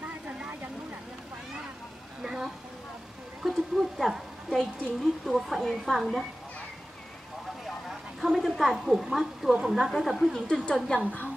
ได้จนได้ยังนู่นน่ะยังไว้หน้านะนะก็จะพูดจากใจจริงให้ตัวเขาเองฟังนะเขาไม่ต้องการผูกมัดตัวของนักไว้กับผู้หญิงจนๆอย่างเขา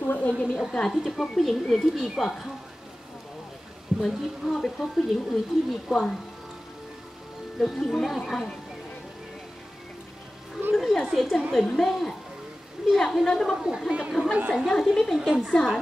ตัวเองยังมีโอกาสที่จะพบผู้หญิงอื่นที่ดีกว่าเขาเหมือนที่พ่อไปพบผู้หญิงอื่นที่ดีกว่าแล้วทิ้งแม่ไปแล้วไม่อยากเสียใจเหมือนแม่ไม่อยากให้น้องต้องมาผูกพันกับคำมั่นสัญญาที่ไม่เป็นแก่นสาร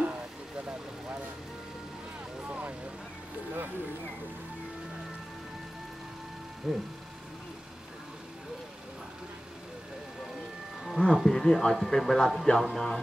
ห้าปีนี่อาจจะเป็นเวลาที่ยาวนาน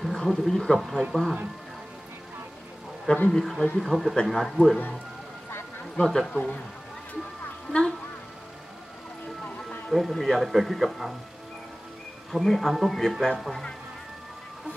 ถึงเขาจะไปยุ่งกับใครบ้าง แต่ไม่มีใครที่เขาจะแต่งงานด้วยแล้ว นอกจากตัวนัดแล้วถ้ามีอะไรเกิดขึ้นกับอังทำให้อังต้องเปลี่ยนแปลงไป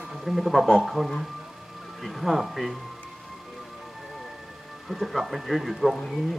อังก็ไม่ต้องมาบอกเขานะ อีกห้าปีเขาจะกลับมายืนอยู่ตรงนี้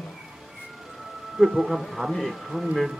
เพื่อทวงคำถามนี้อีกครั้งหนึ่ง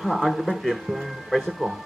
ถ้าอังจะไม่เปลี่ยนแปลงไปซะก่อน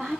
นัด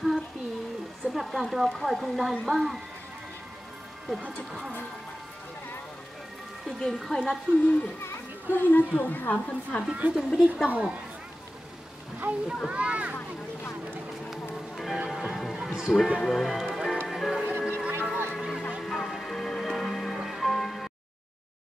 ห้าปีสำหรับการรอคอยคงนานมาก แต่เขาจะคอยจะยืนคอยนัดที่นี่เพื่อให้นัดทวงถามคำถามที่เขายังไม่ได้ตอบสวยจังเลยน